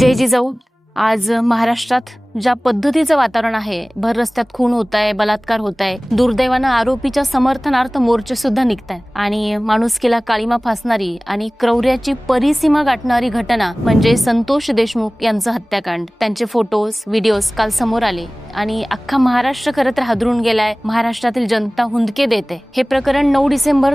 जय जिजाऊ आज महाराष्ट्रात ज्या पद्धतीचं वातावरण आहे भर रस्त्यात खून होत आहे बलात्कार होत आहे दुर्दैवानं आरोपीच्या समर्थनार्थ मोर्चे सुद्धा निघत आहेत आणि माणुसकीला काळीमा फासणारी आणि क्रौर्याची परिसीमा गाठणारी घटना म्हणजे संतोष देशमुख यांचं हत्याकांड. त्यांचे फोटोज व्हिडिओज काल समोर आले. आणि अख्खा महाराष्ट्र खरं तर हादरून गेलाय. महाराष्ट्रातील जनता हुंदके देते. हे प्रकरण नऊ डिसेंबर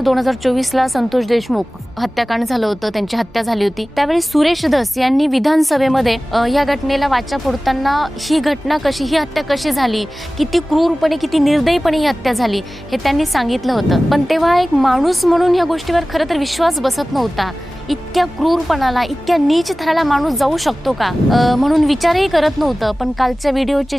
दोन हजार चोवीस ला संतोष देशमुख हत्याकांड झालं होतं. त्यांची हत्या झाली होती. त्यावेळी सुरेश धस यांनी विधानसभेमध्ये या घटनेला वाचा फोडताना ही घटना कशी ही हत्या कशी झाली किती क्रूरपणे किती निर्दयीपणे ही हत्या झाली हे त्यांनी सांगितलं होतं. पण तेव्हा एक माणूस म्हणून या गोष्टीवर खरं तर विश्वास बसत नव्हता. इतक्या क्रूरपणाला इतक्या नीच थराला माणूस जाऊ शकतो का? म्हणून विचारही करत नव्हतं पण कालच्या व्हिडिओचे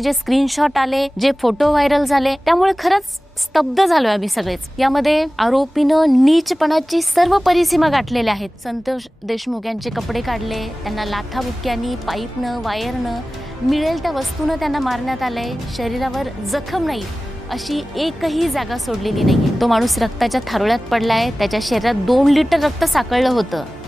जे स्क्रीनशॉट आले जे फोटो व्हायरल झाले त्यामुळे खरंच स्तब्ध झालोय आम्ही सगळेच. यामध्ये आरोपीनं नीचपणाची सर्व परिसीमा गाठलेल्या आहेत. संतोष देशमुख यांचे कपडे काढले त्यांना लाथाबुक्क्यांनी पाईपनं वायरनं मिळेल त्या वस्तूनं त्यांना मारण्यात आलंय. शरीरावर जखम नाही. अशी एकही जागा सोडलेली नाही तो माणूस रक्ताच्या थारोळ्यात पडलाय त्याच्या शरीरात दोन लिटर रक्त साकळलं होतं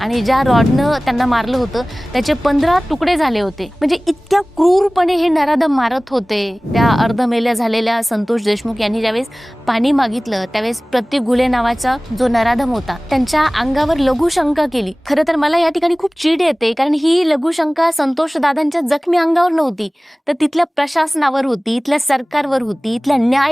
आणि ज्या रॉडनं त्यांना मारलं होतं त्याचे पंधरा तुकडे झाले होते. म्हणजे इतक्या क्रूरपणे हे नराधम मारत होते. त्या अर्धमेल्या झालेल्या संतोष देशमुख यांनी ज्यावेळेस पाणी मागितलं त्यावेळेस प्रत्येक गुले नावाचा जो नराधम होता त्यांच्या अंगावर लघुशंका केली. खरं तर मला या ठिकाणी खूप चीड येते कारण ही लघुशंका संतोष दादांच्या जखमी अंगावर नव्हती. तर तिथल्या प्रशासनावर होती इथल्या सरकारवर होती इथल्या न्याय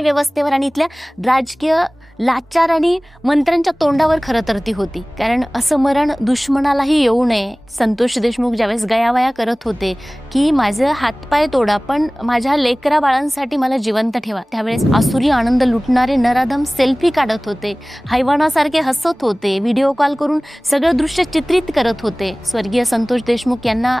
व्यवस्थेवर आणि इथल्या राजकीय लाचार आणि मंत्र्यांच्या तोंडावर खरं तर ती होती. कारण असं मरण दुश्मनालाही येऊ नये. संतोष देशमुख ज्यावेळेस गयावया करत होते की माझं हातपाय तोडा पण माझ्या लेकरा बाळांसाठी मला जिवंत ठेवा. त्यावेळेस आसुरी आनंद लुटणारे नराधम सेल्फी काढत होते. हैवानासारखे हसत होते. व्हिडिओ कॉल करून सगळं दृश्य चित्रित करत होते. स्वर्गीय संतोष देशमुख यांना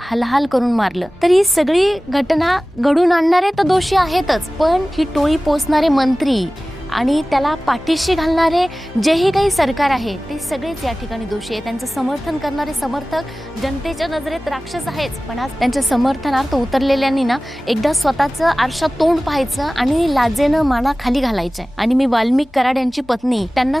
हलहाल करून मारलं. तर ही सगळी घटना घडून आणणारे तर दोषी आहेतच. पण ही टोळी पोचणारे मंत्री आणि त्याला पाठीशी घालणारे जेही काही सरकार आहे ते सगळेच या ठिकाणी दोषी आहे त्यांचं समर्थन करणारे समर्थक जनतेच्या नजरेत राक्षस आहेच. पण आज त्यांच्या समर्थनार्थ उतरलेल्यांनी ना एकदा स्वतःचं आरशात तोंड पाहायचं आणि लाजेनं माना खाली घालायचंय. आणि मी वाल्मिक कराड यांची पत्नी त्यांना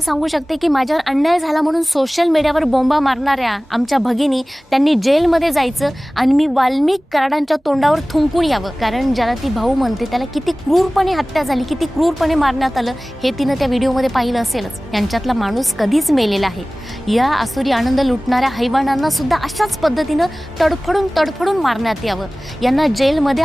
सांगू शकते की माझ्यावर अन्याय झाला म्हणून सोशल मीडियावर बोंबा मारणाऱ्या आमच्या भगिनी त्यांनी जेलमध्ये जायचं आणि मी वाल्मिक कराडांच्या तोंडावर थुंकून यावं. कारण ज्याला ती भाऊ म्हणते त्याला किती क्रूरपणे हत्या झाली किती क्रूरपणे मारण्यात आलं हे तिनं त्या व्हिडिओमध्ये पाहिलं असेलच. यांच्यातला माणूस कधीच मेलेला आहे. या असुरी आनंद लुटणाऱ्या हैवानांना सुद्धा अशाच पद्धतीनं तडफडून तडफडून मारण्यात यावं. यांना जेलमध्ये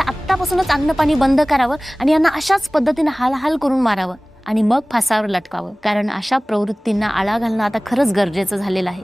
आत्तापासूनच अन्नपाणी बंद करावं आणि यांना अशाच पद्धतीनं हालहाल करून मारावं आणि मग फासावर लटकावं. कारण अशा प्रवृत्तींना आळा घालणं आता खरंच गरजेचं झालेलं आहे.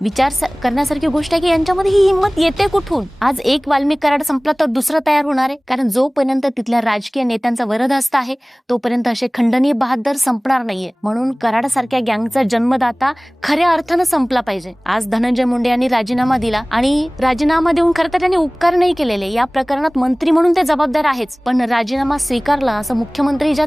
विचार स- करण्यासारखी गोष्ट आहे की यांच्यामध्ये ही हिंमत येते कुठून? आज एक वाल्मिक कराड संपला तर दुसरं तयार होणार आहे. कारण जोपर्यंत तिथल्या राजकीय नेत्यांचा वरदहस्त आहे तोपर्यंत असे खंडनीय बहादर संपणार नाहीये. म्हणून कराडसारख्या गँगचा जन्मदाता खऱ्या अर्थानं संपला पाहिजे. आज धनंजय मुंडे यांनी राजीनामा दिला आणि राजीनामा देऊन खरं तर त्यांनी उपकार नाही केलेले. या प्रकरणात मंत्री म्हणून ते जबाबदार आहेच. पण राजीनामा स्वीकारला असं मुख्यमंत्री ज्या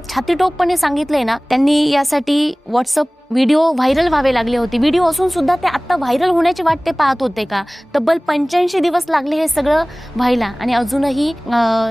छातीटोकपणे सांगितलंय ना त्यांनी यासाठी व्हॉट्सअप व्हिडिओ व्हायरल व्हावे लागले होते. व्हिडिओ असून सुद्धा ते आत्ता व्हायरल होण्याची वाट ते पाहत होते का? तब्बल पंच्याऐंशी दिवस लागले हे सगळं व्हायला आणि अजूनही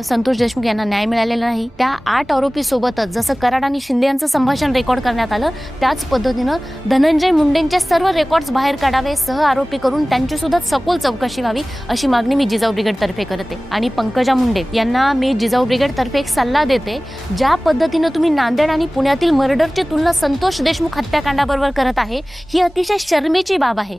संतोष देशमुख यांना न्याय मिळालेला नाही. त्या आठ आरोपी सोबतच जसं कराड आणि शिंदे यांचं संभाषण रेकॉर्ड करण्यात आलं त्याच पद्धतीनं धनंजय मुंडेंचे सर्व रेकॉर्ड्स बाहेर काढावे सह आरोपी करून त्यांची सुद्धा सखोल चौकशी व्हावी अशी मागणी मी जिजाऊ ब्रिगेडतर्फे करते. आणि पंकजा मुंडे यांना मी जिजाऊ ब्रिगेडतर्फे एक सल्ला देते ज्या पद्धतीनं तुम्ही नांदेड आणि पुण्यातील मर्डरची तुलना संतोष देशमुख हत्या हत्याकांडाबरोबर करत आहे. ही अतिशय शर्मेची बाब आहे.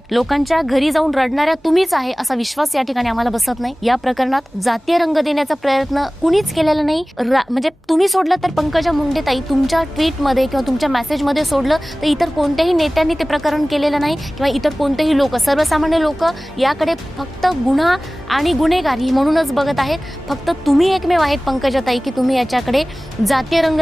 लोकांच्या घरी जाऊन रडणाऱ्या तुम्हीच आहे असा विश्वास या ठिकाणी आम्हाला बसत नाही. या प्रकरणात जातीय रंग देण्याचा प्रयत्न कुणीच केलेला नाही. रा- म्हणजे तुम्ही सोडलं तर पंकजा मुंडे ताई तुमच्या ट्विटमध्ये किंवा तुमच्या मेसेजमध्ये सोडलं तर इतर कोणत्याही नेत्यांनी ते प्रकरण केलेलं नाही किंवा इतर कोणतेही लोक सर्वसामान्य लोक याकडे फक्त गुन्हा आणि गुन्हेगारी म्हणूनच बघत आहेत. फक्त तुम्ही एकमेव आहेत पंकजाताई की तुम्ही याच्याकडे जातीय रंग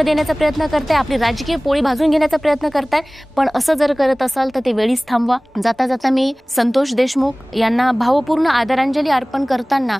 देण्याचा प्रयत्न करताय आपली राजकीय पोळी भाजून घेण्याचा प्रयत्न करताय. पण असं जर करत असाल तर ते वेळीच थांबवा. जाता जाता मी संतोष देशमुख यांना भावपूर्ण आदरांजली अर्पण करताना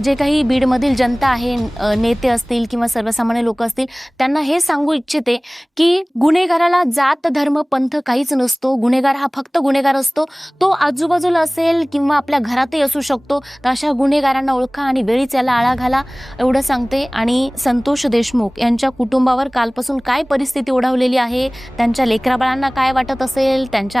जे काही बीडमधील जनता आहे नेते असतील किंवा सर्वसामान्य लोक असतील त्यांना हे सांगू इच्छिते की गुन्हेगाराला जात धर्म पंथ काहीच नसतो. गुन्हेगार हा फक्त गुन्हेगार असतो. तो आजूबाजूला असेल किंवा आपल्या घरातही असू शकतो तर अशा गुन्हेगारांना ओळखा आणि वेळीच याला आळा घाला एवढं सांगते. आणि संतोष देशमुख यांच्या कुटुंबावर कालपासून काय परिस्थिती ओढावलेली आहे त्यांच्या लेकराबाळांना काय वाटत असेल त्यांच्या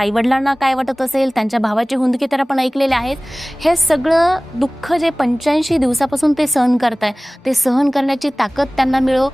आईवडिलांना काय वाटत असेल त्यांच्या भावाचे हुंदके तर आपण ऐकलेले आहेत. हे सगळं दुःख जे पंच्याऐंशी दिवसापासून ते सहन करत आहे ते सहन करण्याची ताकद त्यांना मिळो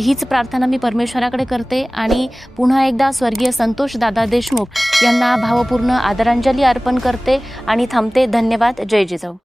हीच प्रार्थना मी परमेश्वराकडे करते. आणि पुन्हा एकदा स्वर्गीय संतोष दादा देशमुख यांना भावपूर्ण आदरांजली अर्पण करते. आणि थांबते. धन्यवाद. जय जिजाऊ.